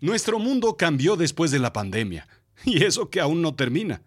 Nuestro mundo cambió después de la pandemia, y eso que aún no termina.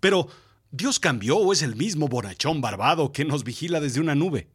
Pero, ¿Dios cambió o es el mismo borrachón barbado que nos vigila desde una nube?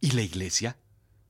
¿Y la iglesia?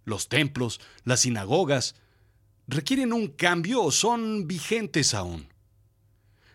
¿Los templos? ¿Las sinagogas? ¿Requieren un cambio o son vigentes aún?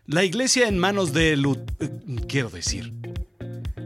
La iglesia en manos de... Eh, quiero decir,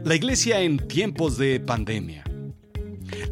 la iglesia en tiempos de pandemia.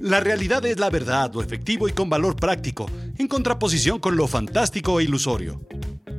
La realidad es la verdad, lo efectivo y con valor práctico, en contraposición con lo fantástico e ilusorio.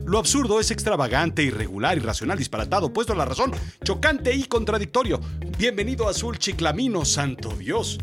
Lo absurdo es extravagante, irregular, irracional, disparatado, puesto a la razón, chocante y contradictorio. Bienvenido a Azul Chiclamino, santo Dios.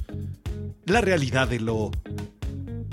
La realidad de lo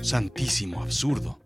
santísimo absurdo.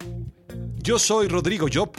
Yo soy Rodrigo Job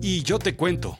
y yo te cuento.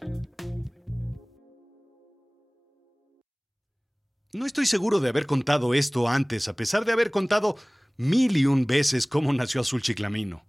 No estoy seguro de haber contado esto antes, a pesar de haber contado mil y un veces cómo nació Azul Chiclamino.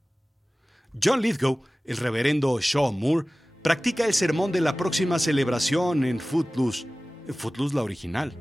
John Lithgow, el reverendo Shaw Moore, practica el sermón de la próxima celebración en Footloose. Footloose la original.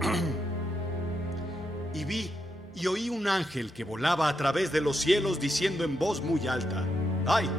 y vi y oí un ángel que volaba a través de los cielos diciendo en voz muy alta, ¡ay!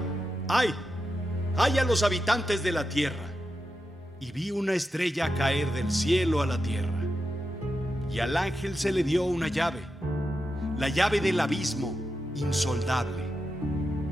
¡ay! ¡ay a los habitantes de la tierra! Y vi una estrella caer del cielo a la tierra. Y al ángel se le dio una llave, la llave del abismo insoldable.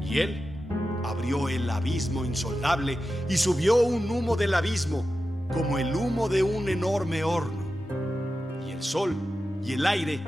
Y él abrió el abismo insoldable y subió un humo del abismo como el humo de un enorme horno. Y el sol y el aire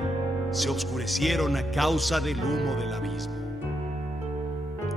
se oscurecieron a causa del humo del abismo.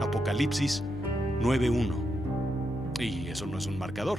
Apocalipsis 9.1. Y eso no es un marcador.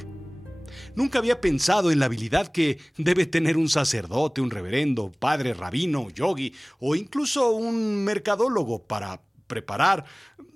Nunca había pensado en la habilidad que debe tener un sacerdote, un reverendo, padre, rabino, yogi o incluso un mercadólogo para preparar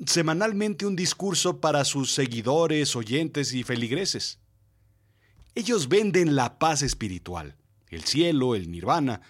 semanalmente un discurso para sus seguidores, oyentes y feligreses. Ellos venden la paz espiritual, el cielo, el nirvana,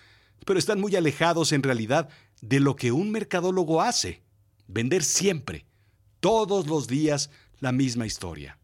pero están muy alejados en realidad de lo que un mercadólogo hace, vender siempre, todos los días, la misma historia.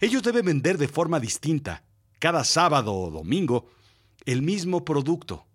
Ellos deben vender de forma distinta, cada sábado o domingo, el mismo producto,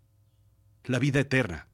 la vida eterna.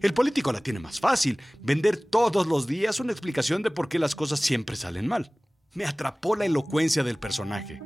El político la tiene más fácil, vender todos los días una explicación de por qué las cosas siempre salen mal. Me atrapó la elocuencia del personaje,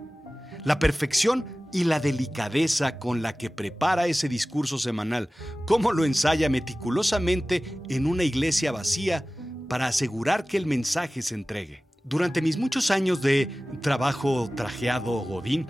la perfección y la delicadeza con la que prepara ese discurso semanal, cómo lo ensaya meticulosamente en una iglesia vacía para asegurar que el mensaje se entregue. Durante mis muchos años de trabajo trajeado godín,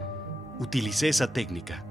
utilicé esa técnica.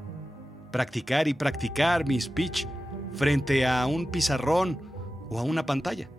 Practicar y practicar mi speech frente a un pizarrón o a una pantalla.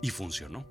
Y funcionó.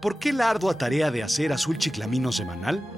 ¿Por qué la ardua tarea de hacer Azul Chiclamino semanal?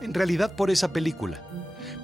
En realidad por esa película.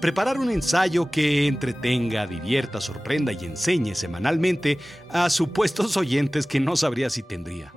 Preparar un ensayo que entretenga, divierta, sorprenda y enseñe semanalmente a supuestos oyentes que no sabría si tendría.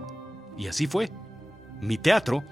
Y así fue. Mi teatro,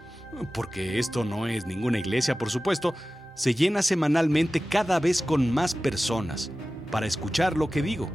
porque esto no es ninguna iglesia por supuesto, se llena semanalmente cada vez con más personas para escuchar lo que digo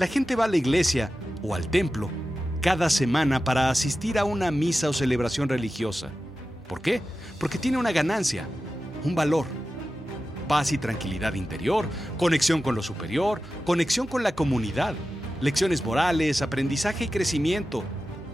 la gente va a la iglesia o al templo cada semana para asistir a una misa o celebración religiosa. ¿Por qué? Porque tiene una ganancia, un valor. Paz y tranquilidad interior, conexión con lo superior, conexión con la comunidad, lecciones morales, aprendizaje y crecimiento.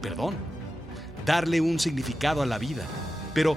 Perdón, darle un significado a la vida. Pero,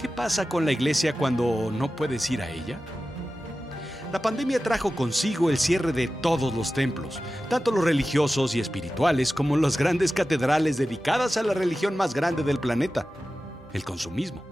¿qué pasa con la iglesia cuando no puedes ir a ella? La pandemia trajo consigo el cierre de todos los templos, tanto los religiosos y espirituales como las grandes catedrales dedicadas a la religión más grande del planeta, el consumismo.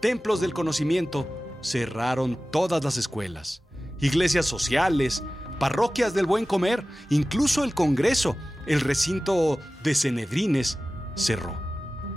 Templos del conocimiento cerraron todas las escuelas, iglesias sociales, parroquias del buen comer, incluso el Congreso, el recinto de Cenedrines, cerró.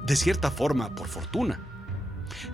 De cierta forma, por fortuna.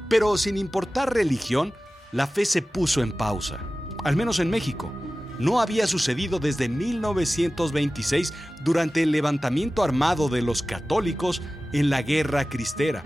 Pero sin importar religión, la fe se puso en pausa al menos en México. No había sucedido desde 1926 durante el levantamiento armado de los católicos en la Guerra Cristera,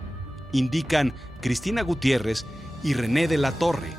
indican Cristina Gutiérrez y René de la Torre,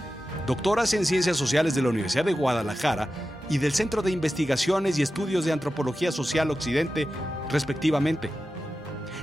doctoras en Ciencias Sociales de la Universidad de Guadalajara y del Centro de Investigaciones y Estudios de Antropología Social Occidente, respectivamente.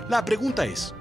La pregunta es,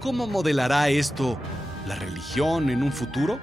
¿cómo modelará esto la religión en un futuro?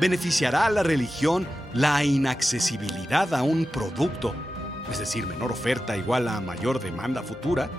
beneficiará a la religión la inaccesibilidad a un producto, es decir, menor oferta igual a mayor demanda futura?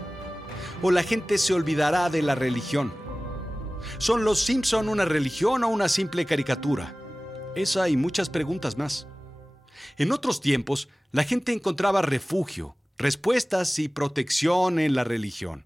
¿O la gente se olvidará de la religión? ¿Son los Simpson una religión o una simple caricatura? Esa y muchas preguntas más. En otros tiempos, la gente encontraba refugio, respuestas y protección en la religión.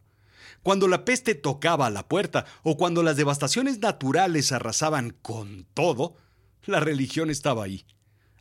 Cuando la peste tocaba a la puerta o cuando las devastaciones naturales arrasaban con todo, la religión estaba ahí,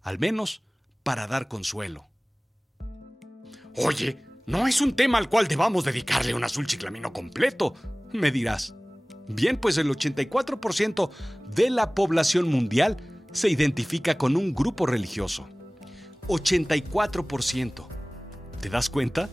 al menos para dar consuelo. Oye, no es un tema al cual debamos dedicarle un azul chiclamino completo, me dirás. Bien, pues el 84% de la población mundial se identifica con un grupo religioso. 84%. ¿Te das cuenta?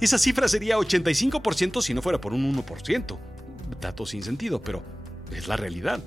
Esa cifra sería 85% si no fuera por un 1%. Dato sin sentido, pero es la realidad.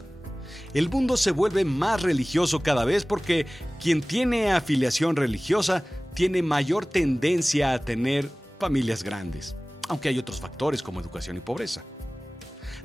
El mundo se vuelve más religioso cada vez porque quien tiene afiliación religiosa tiene mayor tendencia a tener familias grandes, aunque hay otros factores como educación y pobreza.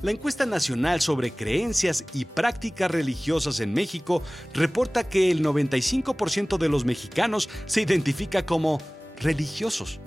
La encuesta nacional sobre creencias y prácticas religiosas en México reporta que el 95% de los mexicanos se identifica como religiosos.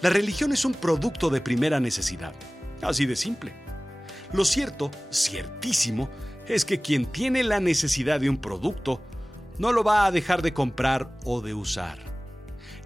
La religión es un producto de primera necesidad. Así de simple. Lo cierto, ciertísimo, es que quien tiene la necesidad de un producto no lo va a dejar de comprar o de usar.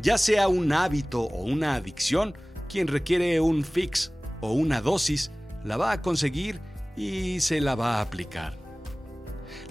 Ya sea un hábito o una adicción, quien requiere un fix o una dosis la va a conseguir y se la va a aplicar.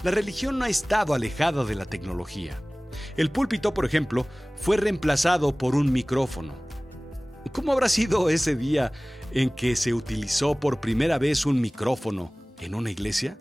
La religión no ha estado alejada de la tecnología. El púlpito, por ejemplo, fue reemplazado por un micrófono. ¿Cómo habrá sido ese día en que se utilizó por primera vez un micrófono en una iglesia?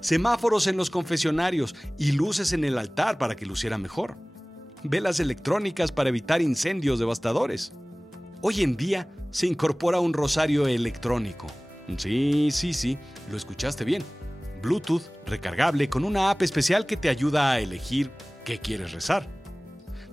Semáforos en los confesionarios y luces en el altar para que luciera mejor. Velas electrónicas para evitar incendios devastadores. Hoy en día se incorpora un rosario electrónico. Sí, sí, sí, lo escuchaste bien. Bluetooth recargable con una app especial que te ayuda a elegir qué quieres rezar.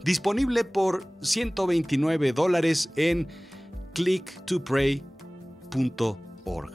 Disponible por 129 dólares en clicktopray.org.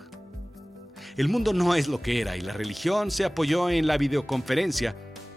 El mundo no es lo que era y la religión se apoyó en la videoconferencia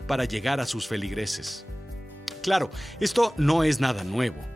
para llegar a sus feligreses. Claro, esto no es nada nuevo.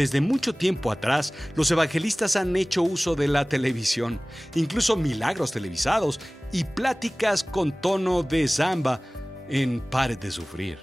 Desde mucho tiempo atrás, los evangelistas han hecho uso de la televisión, incluso milagros televisados y pláticas con tono de zamba en Pare de Sufrir.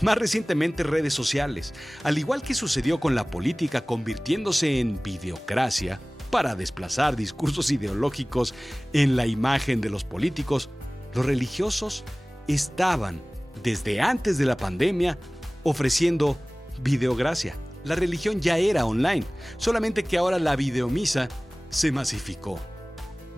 Más recientemente redes sociales, al igual que sucedió con la política convirtiéndose en videocracia para desplazar discursos ideológicos en la imagen de los políticos, los religiosos estaban, desde antes de la pandemia, ofreciendo videogracia la religión ya era online, solamente que ahora la videomisa se masificó.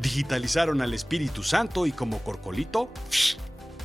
Digitalizaron al Espíritu Santo y como corcolito,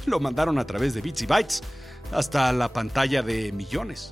lo mandaron a través de bits y bytes hasta la pantalla de millones.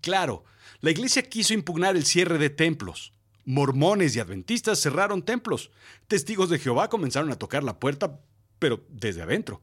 Claro, la iglesia quiso impugnar el cierre de templos. Mormones y adventistas cerraron templos. Testigos de Jehová comenzaron a tocar la puerta, pero desde adentro.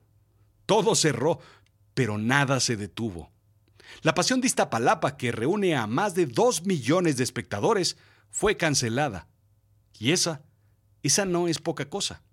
Todo cerró, pero nada se detuvo. La Pasión de Iztapalapa, que reúne a más de dos millones de espectadores, fue cancelada. Y esa, esa no es poca cosa.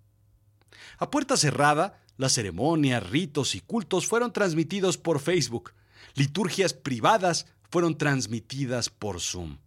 A puerta cerrada, las ceremonias, ritos y cultos fueron transmitidos por Facebook. Liturgias privadas fueron transmitidas por Zoom.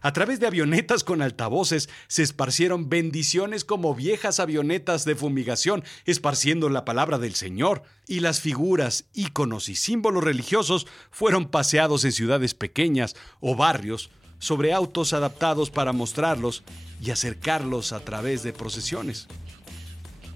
A través de avionetas con altavoces se esparcieron bendiciones como viejas avionetas de fumigación, esparciendo la palabra del Señor, y las figuras, íconos y símbolos religiosos fueron paseados en ciudades pequeñas o barrios sobre autos adaptados para mostrarlos y acercarlos a través de procesiones.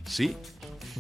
Sí,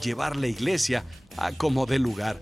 llevar la iglesia a como dé lugar,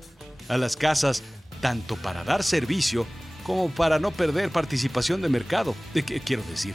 a las casas, tanto para dar servicio como para no perder participación de mercado. ¿De qué quiero decir?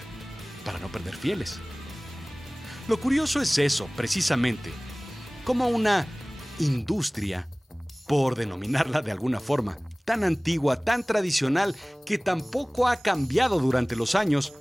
Para no perder fieles. Lo curioso es eso, precisamente. Como una industria, por denominarla de alguna forma, tan antigua, tan tradicional, que tampoco ha cambiado durante los años,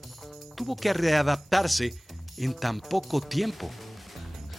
tuvo que readaptarse en tan poco tiempo.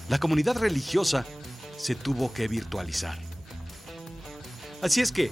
La comunidad religiosa se tuvo que virtualizar. Así es que,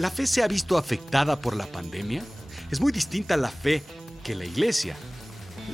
¿La fe se ha visto afectada por la pandemia? Es muy distinta la fe que la iglesia.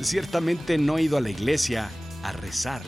Ciertamente no he ido a la iglesia a rezar.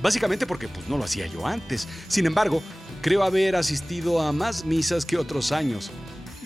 Básicamente porque pues, no lo hacía yo antes. Sin embargo, creo haber asistido a más misas que otros años.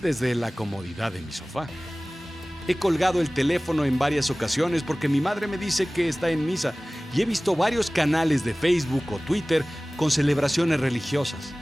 desde la comodidad de mi sofá. He colgado el teléfono en varias ocasiones porque mi madre me dice que está en misa y he visto varios canales de Facebook o Twitter con celebraciones religiosas.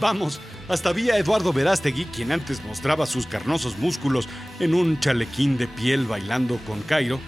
Vamos, hasta vi a Eduardo Verástegui, quien antes mostraba sus carnosos músculos en un chalequín de piel bailando con Cairo,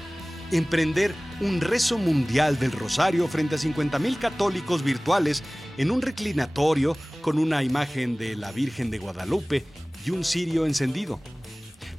emprender un rezo mundial del rosario frente a 50.000 católicos virtuales en un reclinatorio con una imagen de la Virgen de Guadalupe y un cirio encendido.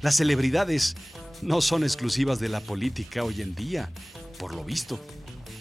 Las celebridades no son exclusivas de la política hoy en día, por lo visto.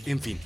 En fin,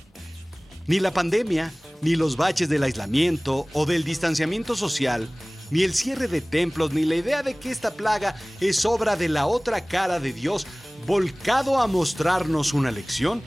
ni la pandemia, ni los baches del aislamiento o del distanciamiento social, ni el cierre de templos, ni la idea de que esta plaga es obra de la otra cara de Dios volcado a mostrarnos una lección,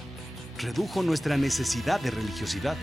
redujo nuestra necesidad de religiosidad.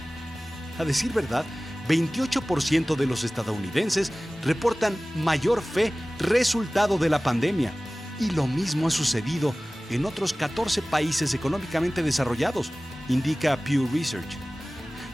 A decir verdad, 28% de los estadounidenses reportan mayor fe resultado de la pandemia. Y lo mismo ha sucedido en otros 14 países económicamente desarrollados, indica Pew Research.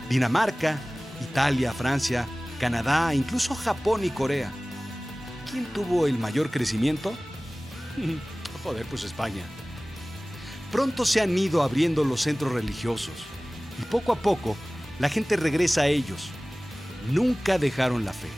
Dinamarca, Italia, Francia, Canadá, incluso Japón y Corea. ¿Quién tuvo el mayor crecimiento? Joder, pues España. Pronto se han ido abriendo los centros religiosos y poco a poco la gente regresa a ellos nunca dejaron la fe.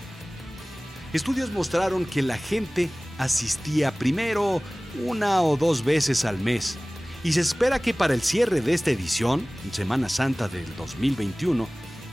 Estudios mostraron que la gente asistía primero una o dos veces al mes y se espera que para el cierre de esta edición, Semana Santa del 2021,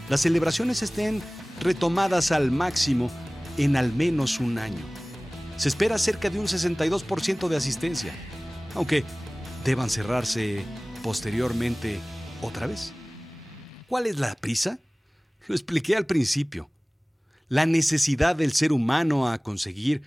las celebraciones estén retomadas al máximo en al menos un año. Se espera cerca de un 62% de asistencia, aunque deban cerrarse posteriormente otra vez. ¿Cuál es la prisa? Lo expliqué al principio. La necesidad del ser humano a conseguir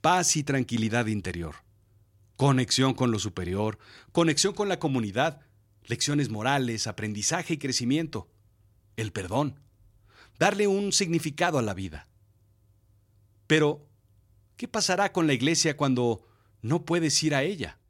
paz y tranquilidad interior. Conexión con lo superior, conexión con la comunidad, lecciones morales, aprendizaje y crecimiento. El perdón. Darle un significado a la vida. Pero, ¿qué pasará con la iglesia cuando no puedes ir a ella?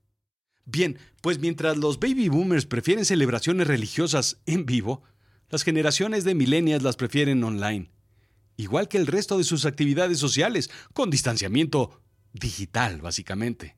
Bien, pues mientras los baby boomers prefieren celebraciones religiosas en vivo, las generaciones de millennials las prefieren online, igual que el resto de sus actividades sociales, con distanciamiento digital, básicamente.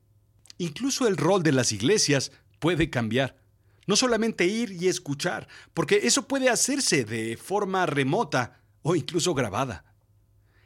Incluso el rol de las iglesias puede cambiar. No solamente ir y escuchar, porque eso puede hacerse de forma remota o incluso grabada.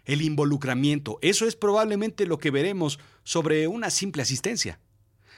El involucramiento, eso es probablemente lo que veremos sobre una simple asistencia.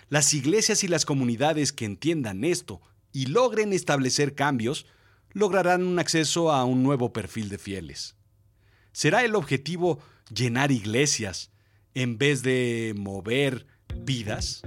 Las iglesias y las comunidades que entiendan esto y logren establecer cambios lograrán un acceso a un nuevo perfil de fieles. ¿Será el objetivo llenar iglesias en vez de mover vidas?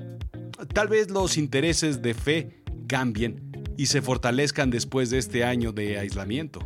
Tal vez los intereses de fe cambien y se fortalezcan después de este año de aislamiento.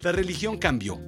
La religión cambió.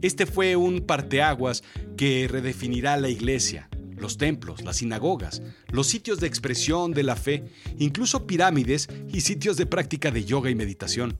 Este fue un parteaguas que redefinirá la iglesia, los templos, las sinagogas, los sitios de expresión de la fe, incluso pirámides y sitios de práctica de yoga y meditación.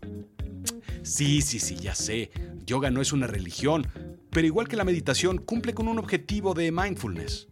Sí, sí, sí, ya sé, yoga no es una religión, pero igual que la meditación cumple con un objetivo de mindfulness.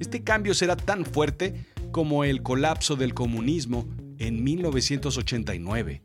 Este cambio será tan fuerte como el colapso del comunismo en 1989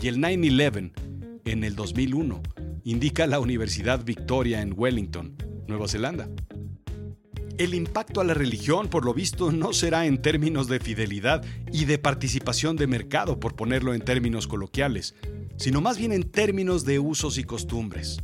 y el 9-11 en el 2001, indica la Universidad Victoria en Wellington, Nueva Zelanda. El impacto a la religión, por lo visto, no será en términos de fidelidad y de participación de mercado, por ponerlo en términos coloquiales, sino más bien en términos de usos y costumbres.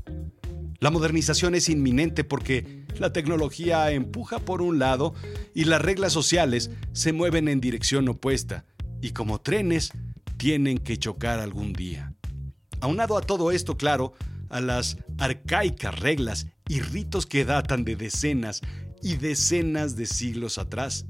La modernización es inminente porque la tecnología empuja por un lado y las reglas sociales se mueven en dirección opuesta, y como trenes tienen que chocar algún día. Aunado a todo esto, claro, a las arcaicas reglas y ritos que datan de decenas y decenas de siglos atrás,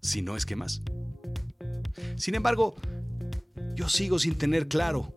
si no es que más. Sin embargo, yo sigo sin tener claro.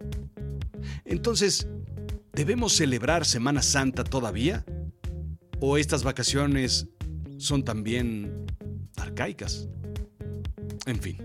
Entonces, ¿debemos celebrar Semana Santa todavía? ¿O estas vacaciones son también arcaicas? En fin.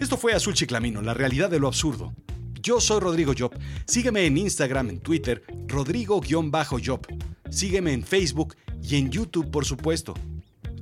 Esto fue Azul Chiclamino, la realidad de lo absurdo. Yo soy Rodrigo Job. Sígueme en Instagram, en Twitter, Rodrigo-Job. Sígueme en Facebook y en YouTube, por supuesto.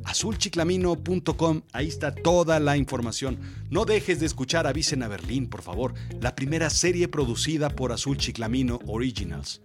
azulchiclamino.com, ahí está toda la información. No dejes de escuchar Avisen a Berlín, por favor, la primera serie producida por Azul Chiclamino Originals.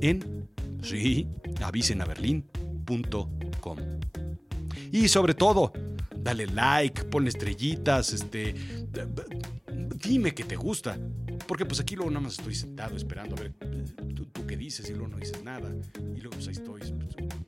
En Sí, avisen a berlín.com. Y sobre todo, dale like, ponle estrellitas, este. Dime que te gusta. Porque pues aquí luego nada más estoy sentado esperando a ver tú, qué dices y luego no dices nada. Y luego pues ahí estoy. Pues,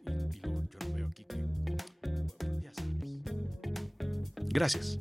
Gracias.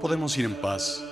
Podemos ir en paz.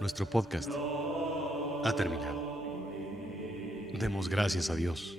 Nuestro podcast ha terminado. Demos gracias a Dios.